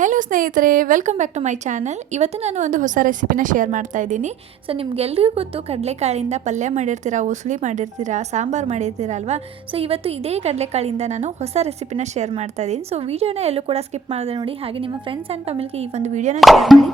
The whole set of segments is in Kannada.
ಹಲೋ ಸ್ನೇಹಿತರೆ welcome back to my channel ಇವತ್ತು ನಾನು ಒಂದು ಹೊಸ ರೆಸಿಪಿನ ಶೇರ್ ಮಾಡ್ತಾ ಇದ್ದೀನಿ. ಸೊ ನಿಮ್ಗೆಲ್ರಿಗೂ ಗೊತ್ತು, ಕಡಲೆಕಾಳಿಂದ ಪಲ್ಯ ಮಾಡಿರ್ತೀರಾ ಉಸುಳಿ ಮಾಡಿರ್ತೀರಾ, ಸಾಂಬಾರು ಮಾಡಿರ್ತೀರಾ ಅಲ್ವಾ? ಸೊ ಇವತ್ತು ಇದೇ ಕಡಲೆಕಾಳಿಂದ ನಾನು ಹೊಸ ರೆಸಿಪಿನ ಶೇರ್ ಮಾಡ್ತಾ ಇದ್ದೀನಿ. ಸೊ ವೀಡಿಯೋನ ಎಲ್ಲೂ ಕೂಡ ಸ್ಕಿಪ್ ಮಾಡಿದೆ ನೋಡಿ, ಹಾಗೆ ನಿಮ್ಮ ಫ್ರೆಂಡ್ಸ್ ಆ್ಯಂಡ್ ಫ್ಯಾಮಿಲಿಗೆ ಈ ಒಂದು ವೀಡಿಯೋನ ಶೇರ್ ಮಾಡಿ.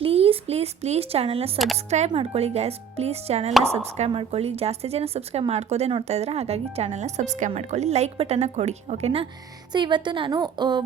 ಪ್ಲೀಸ್ ಪ್ಲೀಸ್ ಪ್ಲೀಸ್ ಚಾನಲ್ನ ಸಬ್ಸ್ಕ್ರೈಬ್ ಮಾಡ್ಕೊಳ್ಳಿ ಗ್ಯಾಸ್ ಪ್ಲೀಸ್ ಚಾನಲ್ನ ಸಬ್ಸ್ಕ್ರೈಬ್ ಮಾಡ್ಕೊಳ್ಳಿ. ಜಾಸ್ತಿ ಜನ ಸಬ್ಸ್ಕ್ರೈಬ್ ಮಾಡ್ಕೋದೇ ನೋಡ್ತಾ ಇದ್ದಾರೆ ಹಾಗಾಗಿ ಚಾನಲ್ನ ಸಬ್ಸ್ಕ್ರೈಬ್ ಮಾಡ್ಕೊಳ್ಳಿ. ಲೈಕ್ ಬಟನ್ನ ಕೊಡಿ ಓಕೆನಾ ಸೊ ಇವತ್ತು ನಾನು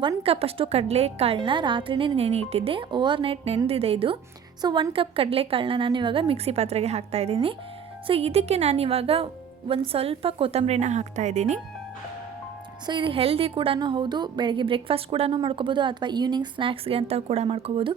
ಒಂದು ಕಪ್ಪಷ್ಟು ಕಡಲೆಕಾಳನ್ನ ರಾತ್ರಿನೇ ನೆನೆ ಇಟ್ಟಿದ್ದೆ. ಓವರ್ ನೈಟ್ ನೆನೆದಿದೆ ಇದು. ಸೊ ಒನ್ ಕಪ್ ಕಡಲೆಕಾಳನ್ನ ನಾನು ಇವಾಗ ಮಿಕ್ಸಿ ಪಾತ್ರೆಗೆ ಹಾಕ್ತಾ ಇದ್ದೀನಿ. ಸೊ ಇದಕ್ಕೆ ನಾನು ಇವಾಗ ಒಂದು ಸ್ವಲ್ಪ ಕೊತ್ತಂಬರಿನ ಹಾಕ್ತಾ ಇದ್ದೀನಿ. ಸೊ ಇದು ಹೆಲ್ದಿ ಕೂಡ ಹೌದು. ಬೆಳಗ್ಗೆ ಬ್ರೇಕ್ಫಾಸ್ಟ್ ಕೂಡ ಮಾಡ್ಕೋಬೋದು ಅಥವಾ ಈವ್ನಿಂಗ್ ಸ್ನ್ಯಾಕ್ಸ್ಗೆ ಅಂತ ಕೂಡ ಮಾಡ್ಕೋಬೋದು.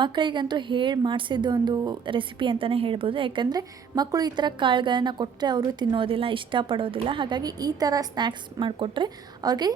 ಮಕ್ಕಳಿಗಂತೂ ಹೇಳಿ ಮಾಡಿಸಿದ್ದು ಒಂದು ರೆಸಿಪಿ ಅಂತಲೇ ಹೇಳ್ಬೋದು. ಯಾಕಂದರೆ ಮಕ್ಕಳು ಈ ಥರ ಕಾಳುಗಳನ್ನು ಕೊಟ್ಟರೆ ಅವರು ತಿನ್ನೋದಿಲ್ಲ, ಇಷ್ಟಪಡೋದಿಲ್ಲ. ಹಾಗಾಗಿ ಈ ಥರ ಸ್ನ್ಯಾಕ್ಸ್ ಮಾಡಿಕೊಟ್ರೆ ಅವ್ರಿಗೆ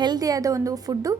ಹೆಲ್ದಿಯಾದ ಒಂದು ಫುಡ್ಡು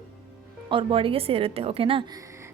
ಅವ್ರ ಬಾಡಿಗೆ ಸೇರುತ್ತೆ ಓಕೆನಾ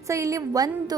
ಸೊ ಇಲ್ಲಿ ಒಂದು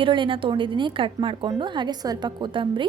ಈರುಳ್ಳಿನ ತೊಗೊಂಡಿದ್ದೀನಿ ಕಟ್ ಮಾಡಿಕೊಂಡು, ಹಾಗೆ ಸ್ವಲ್ಪ ಕೊತ್ತಂಬರಿ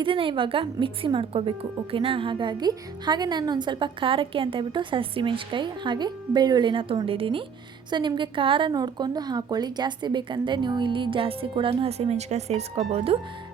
ಇದನ್ನು ಇವಾಗ ಮಿಕ್ಸಿ ಮಾಡ್ಕೋಬೇಕು, ಓಕೆನಾ? ಹಾಗಾಗಿ, ಹಾಗೆ ನಾನು ಒಂದು ಸ್ವಲ್ಪ ಖಾರಕ್ಕೆ ಅಂತ ಹೇಳ್ಬಿಟ್ಟು ಹಸಿಮೆಣ್ಸಿಕಾಯಿ ಹಾಗೆ ಬೆಳ್ಳುಳ್ಳಿನ ತೊಗೊಂಡಿದ್ದೀನಿ. ಸೊ ನಿಮಗೆ ಖಾರ ನೋಡಿಕೊಂಡು ಹಾಕ್ಕೊಳ್ಳಿ ಜಾಸ್ತಿ ಬೇಕಂದರೆ ನೀವು ಇಲ್ಲಿ ಜಾಸ್ತಿ ಕೂಡ ಹಸಿಮೆಣ್ಸಿಕಾಯಿ ಸೇರಿಸ್ಕೋಬೋದು.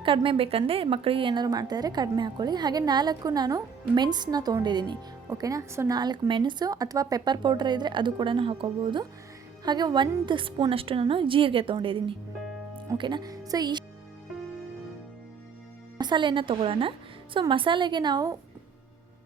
ಕಡಿಮೆ ಬೇಕಂದರೆ ಮಕ್ಕಳಿಗೆ ಏನಾದ್ರು ಮಾಡ್ತಾಯಿದ್ರೆ ಕಡಿಮೆ ಹಾಕ್ಕೊಳ್ಳಿ ಹಾಗೆ ನಾಲ್ಕು ನಾನು ಮೆಣಸನ್ನ ತೊಗೊಂಡಿದ್ದೀನಿ, ಓಕೆನಾ? ಸೊ ನಾಲ್ಕು ಮೆಣಸು ಅಥವಾ ಪೆಪ್ಪರ್ ಪೌಡ್ರ್ ಇದ್ದರೆ ಅದು ಕೂಡ ಹಾಕೋಬೋದು. ಹಾಗೆ ಒಂದು ಸ್ಪೂನಷ್ಟು ನಾನು ಜೀರಿಗೆ ತೊಗೊಂಡಿದ್ದೀನಿ, ಓಕೆನಾ? ಸೊ ಈ ಮಸಾಲೆನ ತೊಗೊಳ್ಳೋಣ. ಸೊ, ಮಸಾಲೆಗೆ ನಾವು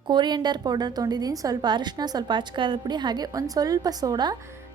ಕೋರಿಯಂಡರ್ ಪೌಡರ್ ತೊಗೊಂಡಿದ್ದೀನಿ. ಸ್ವಲ್ಪ ಅರಿಶಿನ ಸ್ವಲ್ಪ ಅಚ್ಕಾರದ ಪುಡಿ, ಹಾಗೆ ಒಂದು ಸ್ವಲ್ಪ ಸೋಡಾ,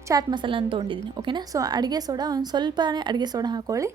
ಚಾಟ್ ಮಸಾಲನ ತೊಗೊಂಡಿದ್ದೀನಿ. ಓಕೆನಾ ಸೊ, ಅಡುಗೆ ಸೋಡಾ, ಒಂದು ಸ್ವಲ್ಪನೇ ಅಡುಗೆ ಸೋಡಾ ಹಾಕ್ಕೊಳ್ಳಿ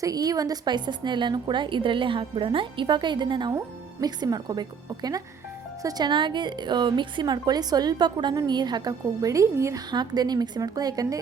ಸೊ, ಈ ಒಂದು ಸ್ಪೈಸಸ್ನೆಲ್ಲನೂ ಕೂಡ ಇದರಲ್ಲೇ ಹಾಕ್ಬಿಡೋಣ. ಇವಾಗ ಇದನ್ನು ನಾವು ಮಿಕ್ಸಿ ಮಾಡ್ಕೋಬೇಕು. ಓಕೆನಾ ಸೊ, ಚೆನ್ನಾಗಿ ಮಿಕ್ಸಿ ಮಾಡ್ಕೊಳ್ಳಿ. ಸ್ವಲ್ಪ ಕೂಡ ನೀರು ಹಾಕಕ್ಕೆ ಹೋಗಬೇಡಿ. ನೀರು ಹಾಕ್ದೇ ಮಿಕ್ಸಿ ಮಾಡ್ಕೊಳ್ಳಿ. ಯಾಕಂದರೆ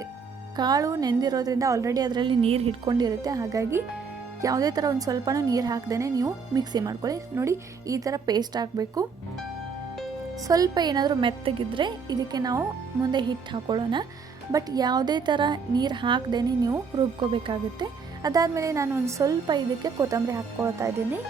ಕಾಳು ನೆಂದಿರೋದ್ರಿಂದ ಆಲ್ರೆಡಿ ಅದರಲ್ಲಿ ನೀರು ಹಿಡ್ಕೊಂಡಿರುತ್ತೆ. ಹಾಗಾಗಿ ಯಾವುದೇ ಥರ ಒಂದು ಸ್ವಲ್ಪನೂ ನೀರು ಹಾಕ್ದೇ ನೀವು ಮಿಕ್ಸಿ ಮಾಡ್ಕೊಳ್ಳಿ. ನೋಡಿ, ಈ ಥರ ಪೇಸ್ಟ್ ಹಾಕಬೇಕು. ಸ್ವಲ್ಪ ಏನಾದರೂ ಮೆತ್ತಗಿದ್ರೆ ಇದಕ್ಕೆ ನಾವು ಮುಂದೆ ಹಿಟ್ಟು ಹಾಕೊಳ್ಳೋಣ. ಬಟ್ ಯಾವುದೇ ಥರ ನೀರು ಹಾಕ್ದೇ ನೀವು ರುಬ್ಕೋಬೇಕಾಗುತ್ತೆ. ಅದಾದಮೇಲೆ ನಾನು ಒಂದು ಸ್ವಲ್ಪ ಇದಕ್ಕೆ ಕೊತ್ತಂಬರಿ ಹಾಕ್ಕೊಳ್ತಾ ಇದ್ದೀನಿ.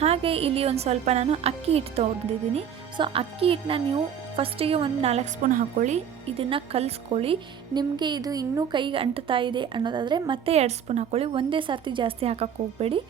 ಹಾಗೆ ಇಲ್ಲಿ ಒಂದು ಸ್ವಲ್ಪ ನಾನು ಅಕ್ಕಿ ಹಿಟ್ಟು ತೊಗೊಂಡಿದ್ದೀನಿ ಸೊ, ಅಕ್ಕಿ ಹಿಟ್ಟನ್ನ ನೀವು ಫಸ್ಟಿಗೆ ಒಂದು ನಾಲ್ಕು ಸ್ಪೂನ್ ಹಾಕ್ಕೊಳ್ಳಿ, ಇದನ್ನು ಕಲಿಸ್ಕೊಳ್ಳಿ. ನಿಮಗೆ ಇದು ಇನ್ನೂ ಕೈಗೆ ಅಂಟ್ತಾ ಇದೆ ಅನ್ನೋದಾದರೆ ಮತ್ತೆ ಎರಡು ಸ್ಪೂನ್ ಹಾಕ್ಕೊಳ್ಳಿ. ಒಂದೇ ಸರ್ತಿ ಜಾಸ್ತಿ ಹಾಕಕ್ಕೆ ಹೋಗಬೇಡಿ.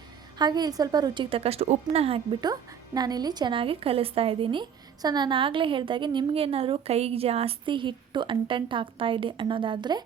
ಹಾಗೆ ಇಲ್ಲಿ ಸ್ವಲ್ಪ ರುಚಿಗೆ ತಕ್ಕಷ್ಟು ಉಪ್ಪನ್ನ ಹಾಕಿಬಿಟ್ಟು ನಾನಿಲ್ಲಿ ಚೆನ್ನಾಗಿ ಕಲಿಸ್ತಾ ಇದ್ದೀನಿ. ಸೊ, ನಾನು ಆಗಲೇ ಹೇಳಿದಾಗೆ ನಿಮಗೇನಾದರೂ ಕೈಗೆ ಜಾಸ್ತಿ ಹಿಟ್ಟು ಅಂಟಂಟು ಆಗ್ತಾ ಇದೆ ಅನ್ನೋದಾದರೆ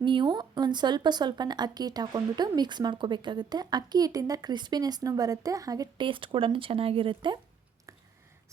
ನೀವು ಒಂದು ಸ್ವಲ್ಪ ಸ್ವಲ್ಪ ಅಕ್ಕಿ ಹಿಟ್ಟು ಹಾಕ್ಕೊಂಡ್ಬಿಟ್ಟು ಮಿಕ್ಸ್ ಮಾಡ್ಕೋಬೇಕಾಗುತ್ತೆ. ಅಕ್ಕಿ ಹಿಟ್ಟಿಂದ ಕ್ರಿಸ್ಪಿನೆಸ್ನು ಬರುತ್ತೆ, ಹಾಗೆ ಟೇಸ್ಟ್ ಕೂಡ ಚೆನ್ನಾಗಿರುತ್ತೆ.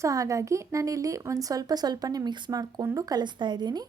ಸೊ ಹಾಗಾಗಿ ನಾನಿಲ್ಲಿ ಒಂದು ಸ್ವಲ್ಪ ಸ್ವಲ್ಪನೇ ಮಿಕ್ಸ್ ಮಾಡಿಕೊಂಡು ಕಲಿಸ್ತಾ ಇದ್ದೀನಿ.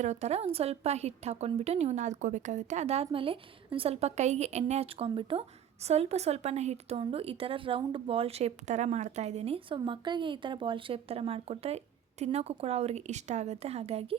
ಇರೋ ಥರ ಒಂದು ಸ್ವಲ್ಪ ಹಿಟ್ಟು ಹಾಕ್ಕೊಂಡ್ಬಿಟ್ಟು ನೀವು ನಾದ್ಕೋಬೇಕಾಗುತ್ತೆ. ಅದಾದಮೇಲೆ ಒಂದು ಸ್ವಲ್ಪ ಕೈಗೆ ಎಣ್ಣೆ ಹಚ್ಕೊಂಡ್ಬಿಟ್ಟು ಸ್ವಲ್ಪ ಸ್ವಲ್ಪನ ಹಿಟ್ಟು ತೊಗೊಂಡು ಈ ಥರ ರೌಂಡ್ ಬಾಲ್ ಶೇಪ್ ಥರ ಮಾಡ್ತಾ ಇದ್ದೀನಿ. ಸೊ ಮಕ್ಕಳಿಗೆ ಈ ಥರ ಬಾಲ್ ಶೇಪ್ ಥರ ಮಾಡಿಕೊಟ್ರೆ ತಿನ್ನೋಕ್ಕೂ ಕೂಡ ಅವ್ರಿಗೆ ಇಷ್ಟ ಆಗುತ್ತೆ. ಹಾಗಾಗಿ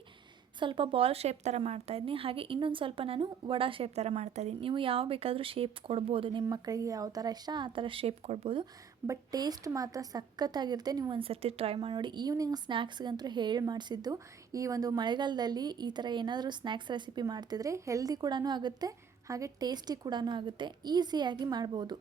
ಸ್ವಲ್ಪ ಬಾಲ್ ಶೇಪ್ ಥರ ಮಾಡ್ತಾಯಿದ್ದೀನಿ ಹಾಗೆ ಇನ್ನೊಂದು ಸ್ವಲ್ಪ ನಾನು ವಡ ಶೇಪ್ ಥರ ಮಾಡ್ತಾಯಿದ್ದೀನಿ ನೀವು ಯಾವ ಬೇಕಾದರೂ ಶೇಪ್ ಕೊಡ್ಬೋದು. ನಿಮ್ಮ ಮಕ್ಕಳಿಗೆ ಯಾವ ಥರ ಇಷ್ಟ ಆ ಥರ ಶೇಪ್ ಕೊಡ್ಬೋದು. ಬಟ್ ಟೇಸ್ಟ್ ಮಾತ್ರ ಸಖತ್ತಾಗಿರುತ್ತೆ. ನೀವು ಒಂದು ಸರ್ತಿ ಟ್ರೈ ಮಾಡಿ ನೋಡಿ. ಈವ್ನಿಂಗ್ ಸ್ನ್ಯಾಕ್ಸ್ಗಂತೂ ಹೇಳಿ ಮಾಡಿಸಿದ್ದು. ಈ ಒಂದು ಮಳೆಗಾಲದಲ್ಲಿ ಈ ಥರ ಏನಾದರೂ ಸ್ನ್ಯಾಕ್ಸ್ ರೆಸಿಪಿ ಮಾಡ್ತಿದ್ರೆ ಹೆಲ್ದಿ ಕೂಡ ಆಗುತ್ತೆ. ಹಾಗೆ ಟೇಸ್ಟಿ ಕೂಡ ಆಗುತ್ತೆ. ಈಸಿಯಾಗಿ ಮಾಡ್ಬೋದು.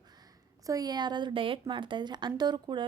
ಸೊ ಯಾರಾದರೂ ಡಯಟ್ ಮಾಡ್ತಾಯಿದ್ರೆ ಅಂಥವ್ರು ಕೂಡ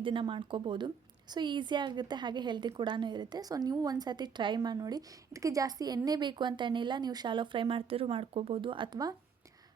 ಇದನ್ನು ಮಾಡ್ಕೋಬೋದು. ಸೊ ಈಸಿ ಆಗುತ್ತೆ, ಹಾಗೆ ಹೆಲ್ದಿ ಕೂಡ ಇರುತ್ತೆ. ಸೊ ನೀವು ಒಂದು ಸರ್ತಿ ಟ್ರೈ ಮಾಡಿ ನೋಡಿ. ಇದಕ್ಕೆ ಜಾಸ್ತಿ ಎಣ್ಣೆ ಬೇಕು ಅಂತ ಏನಿಲ್ಲ. ನೀವು ಶಾಲೋ ಫ್ರೈ ಮಾಡ್ತಿದ್ರು ಮಾಡ್ಕೋಬೋದು ಅಥವಾ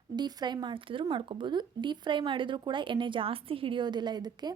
ಡೀಪ್ ಫ್ರೈ ಮಾಡ್ತಿದ್ರು ಮಾಡ್ಕೋಬೋದು. ಡೀಪ್ ಫ್ರೈ ಮಾಡಿದರೂ ಕೂಡ ಎಣ್ಣೆ ಜಾಸ್ತಿ ಹಿಡಿಯೋದಿಲ್ಲ ಇದಕ್ಕೆ.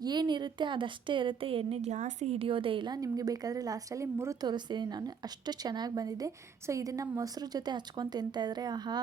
ಏನಿರುತ್ತೆ ಅದಷ್ಟೇ ಇರುತ್ತೆ. ಎಣ್ಣೆ ಜಾಸ್ತಿ ಹಿಡಿಯೋದೇ ಇಲ್ಲ. ನಿಮಗೆ ಬೇಕಾದರೆ ಲಾಸ್ಟಲ್ಲಿ ಮುರು ತೋರಿಸ್ತೀನಿ ನಾನು. ಅಷ್ಟು ಚೆನ್ನಾಗಿ ಬಂದಿದೆ. ಸೊ ಇದನ್ನು ಮೊಸರು ಜೊತೆ ಹಚ್ಕೊಂಡು ತಿಂತಾಯಿದ್ರೆ ಆಹಾ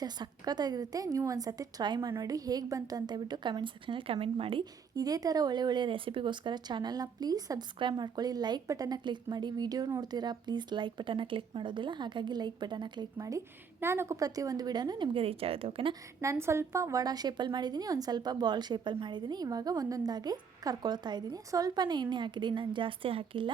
ಚ ಸಖತ್ತಾಗಿರುತ್ತೆ. ನೀವು ಒಂದು ಸತಿ ಟ್ರೈ ಮಾಡಿ ನೋಡಿ ಹೇಗೆ ಬಂತು ಅಂತ ಹೇಳ್ಬಿಟ್ಟು ಕಮೆಂಟ್ ಸೆಕ್ಷನಲ್ಲಿ ಕಮೆಂಟ್ ಮಾಡಿ. ಇದೇ ಥರ ಒಳ್ಳೆ ಒಳ್ಳೆ ರೆಸಿಪಿಗೋಸ್ಕರ ಚಾನಲ್ನ ಪ್ಲೀಸ್ ಸಬ್ಸ್ಕ್ರೈಬ್ ಮಾಡ್ಕೊಳ್ಳಿ. ಲೈಕ್ ಬಟನ್ನ ಕ್ಲಿಕ್ ಮಾಡಿ. ವಿಡಿಯೋ ನೋಡ್ತೀರಾ? ಪ್ಲೀಸ್ ಲೈಕ್ ಬಟನ್ನ ಕ್ಲಿಕ್ ಮಾಡೋದಿಲ್ಲ. ಹಾಗಾಗಿ ಲೈಕ್ ಬಟನ್ನ ಕ್ಲಿಕ್ ಮಾಡಿ. ನಾನು ಪ್ರತಿಯೊಂದು ವಿಡಿಯೋನೂ ನಿಮಗೆ ರೀಚ್ ಆಗುತ್ತೆ ಓಕೆನಾ ನಾನು ಸ್ವಲ್ಪ ವಡಾ ಶೇಪಲ್ಲಿ ಮಾಡಿದ್ದೀನಿ, ಒಂದು ಸ್ವಲ್ಪ ಬಾಲ್ ಶೇಪಲ್ಲಿ ಮಾಡಿದ್ದೀನಿ. ಇವಾಗ ಒಂದೊಂದಾಗಿ ಕರ್ಕೊಳ್ತಾ ಇದ್ದೀನಿ. ಸ್ವಲ್ಪನೇ ಎಣ್ಣೆ ಹಾಕಿದ್ದೀನಿ ನಾನು ಜಾಸ್ತಿ ಹಾಕಿಲ್ಲ.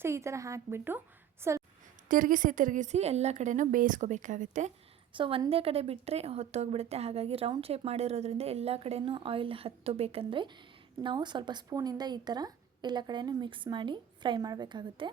ಸೊ ಈ ಥರ ಹಾಕಿಬಿಟ್ಟು ಸ್ವಲ್ಪ ತಿರುಗಿಸಿ ತಿರುಗಿಸಿ ಎಲ್ಲ ಕಡೆನೂ ಬೇಯಿಸ್ಕೋಬೇಕಾಗುತ್ತೆ. ಸೊ ಒಂದೇ ಕಡೆ ಬಿಟ್ಟರೆ ಹೊತ್ತೋಗ್ಬಿಡುತ್ತೆ. ಹಾಗಾಗಿ ರೌಂಡ್ ಶೇಪ್ ಮಾಡಿರೋದ್ರಿಂದ ಎಲ್ಲ ಕಡೆಯೂ ಆಯಿಲ್ ಹತ್ತಬೇಕಂದ್ರೆ ನಾವು ಸ್ವಲ್ಪ ಸ್ಪೂನಿಂದ ಈ ಥರ ಎಲ್ಲ ಕಡೆಯೂ ಮಿಕ್ಸ್ ಮಾಡಿ ಫ್ರೈ ಮಾಡಬೇಕಾಗುತ್ತೆ.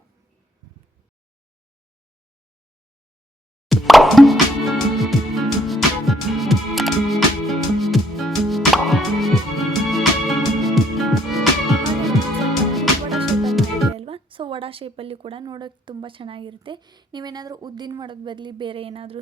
ಶೇಪಲ್ಲಿ ಕೂಡ ನೋಡೋಕ್ಕೆ ತುಂಬ ಚೆನ್ನಾಗಿರುತ್ತೆ. ನೀವೇನಾದರೂ ಉದ್ದಿನ ಮಾಡೋದು ಬದಲಿ ಬೇರೆ ಏನಾದರೂ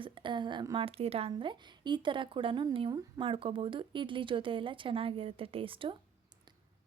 ಮಾಡ್ತೀರಾ ಅಂದರೆ ಈ ಥರ ಕೂಡ ನೀವು ಮಾಡ್ಕೋಬೋದು. ಇಡ್ಲಿ ಜೊತೆ ಎಲ್ಲ ಚೆನ್ನಾಗಿರುತ್ತೆ ಟೇಸ್ಟು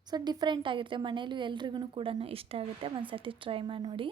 ಸೊ ಡಿಫ್ರೆಂಟ್ ಆಗಿರುತ್ತೆ. ಮನೇಲೂ ಎಲ್ರಿಗೂ ಕೂಡ ಇಷ್ಟ ಆಗುತ್ತೆ. ಒಂದು ಸರ್ತಿ ಟ್ರೈ ಮಾಡಿ ನೋಡಿ.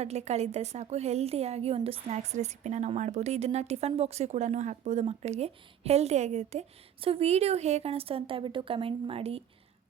ಒಂದು ಕಪ್ ಕಡಲೆಕಾಳು ಇದ್ದರೆ ಸಾಕು. ಹೆಲ್ದಿಯಾಗಿ ಒಂದು ಸ್ನ್ಯಾಕ್ಸ್ ರೆಸಿಪಿನ ನಾವು ಮಾಡ್ಬೋದು. ಇದನ್ನು ಟಿಫನ್ ಬಾಕ್ಸಿಗೆ ಕೂಡ ಹಾಕ್ಬೋದು ಮಕ್ಕಳಿಗೆ. ಹೆಲ್ದಿಯಾಗಿರುತ್ತೆ ಸೊ ವಿಡಿಯೋ ಹೇಗೆ ಕಾಣಿಸ್ತು ಅಂತ ಹೇಳ್ಬಿಟ್ಟು ಕಮೆಂಟ್ ಮಾಡಿ.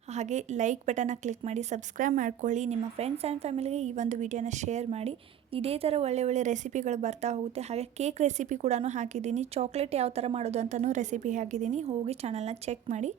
ಹಾಗೆ ಲೈಕ್ ಬಟನ್ನ ಕ್ಲಿಕ್ ಮಾಡಿ ಸಬ್ಸ್ಕ್ರೈಬ್ ಮಾಡ್ಕೊಳ್ಳಿ. ನಿಮ್ಮ ಫ್ರೆಂಡ್ಸ್ ಆ್ಯಂಡ್ ಫ್ಯಾಮಿಲಿಗೆ ಈ ಒಂದು ವಿಡಿಯೋನ ಶೇರ್ ಮಾಡಿ. ಇದೇ ಥರ ಒಳ್ಳೆ ಒಳ್ಳೆ ರೆಸಿಪಿಗಳು ಬರ್ತಾ ಹೋಗುತ್ತೆ. ಹಾಗೆ ಕೇಕ್ ರೆಸಿಪಿ ಕೂಡ ಹಾಕಿದ್ದೀನಿ. ಚಾಕ್ಲೇಟ್ ಯಾವ ಥರ ಮಾಡೋದು ಅಂತಲೂ ರೆಸಿಪಿ ಹಾಕಿದ್ದೀನಿ. ಹೋಗಿ ಚಾನಲ್ನ ಚೆಕ್ ಮಾಡಿ.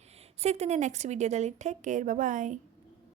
ಸಿಗ್ತೀನಿ ನೆಕ್ಸ್ಟ್ ವಿಡಿಯೋದಲ್ಲಿ ಟೇಕ್ ಕೇರ್ ಬಾಯ್